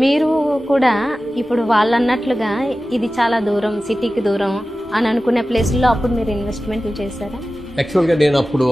మీరు కూడా ఇప్పుడు వాళ్ళు అన్నట్లుగా ఇది చాలా దూరం సిటీకి దూరం అని అనుకునే ప్లేస్లో అప్పుడు మీరు ఇన్వెస్ట్మెంట్లు చేశారా యాక్చువల్గా నేను అప్పుడు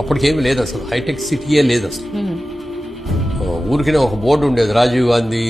అప్పటికేమీ లేదు అసలు హైటెక్ సిటీయే లేదు అసలు. ఊరికినే ఒక బోర్డు ఉండేది రాజీవ్ గాంధీ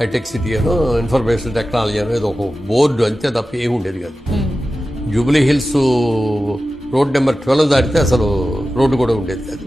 హైటెక్ సిటీ అనో ఇన్ఫర్మేషన్ టెక్నాలజీ అనో ఏదో ఒక బోర్డు అంతే తప్ప ఏమి ఉండేది కాదు. Jubilee Hills road number twelve దాటితే అసలు రోడ్డు కూడా ఉండేది కాదు.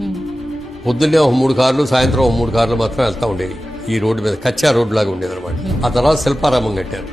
పొద్దున్నే ఒక మూడు కార్లు సాయంత్రం ఒక మూడు కార్లు మాత్రం వెళ్తా ఉండేవి ఈ రోడ్డు మీద కచ్చా రోడ్డు లాగా ఉండేది అనమాట ఆ తర్వాత శిల్పారామం కట్టారు.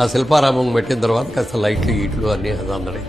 ఆ శిల్పారామం పెట్టిన తర్వాత కాస్త లైట్లు ఈట్లు అన్నీ అందడే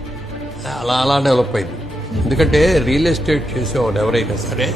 అలా అలా డెవలప్ అయింది. ఎందుకంటే రియల్ ఎస్టేట్ చేసేవాడు ఎవరైనా సరే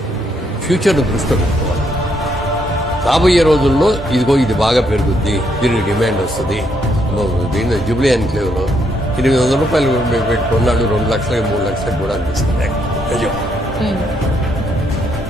ఫ్యూచర్ను దృష్టిలో పెట్టుకోవాలి. రాబోయే రోజుల్లో ఇదిగో ఇది బాగా పెరుగుద్ది దీనికి డిమాండ్ వస్తుంది. దీని జూబ్లీ ఎన్క్లేవ్లో ఎనిమిది వందల రూపాయలు పెట్టుకున్నాడు రెండు లక్షలకి మూడు లక్షలకు కూడా అనిపిస్తుంది. నిజం.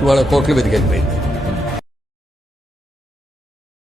ఇవాళ కోట్ల మీదకి వెళ్ళిపోయింది.